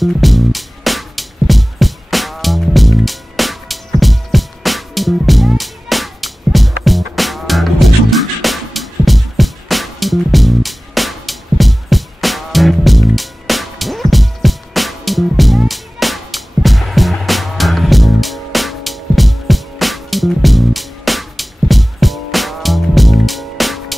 Purchase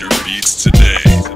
your beats today.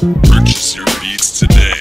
Purchase your beats today.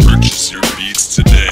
Purchase your beats today.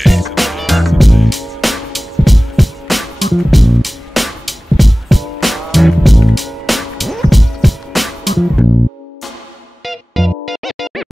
today.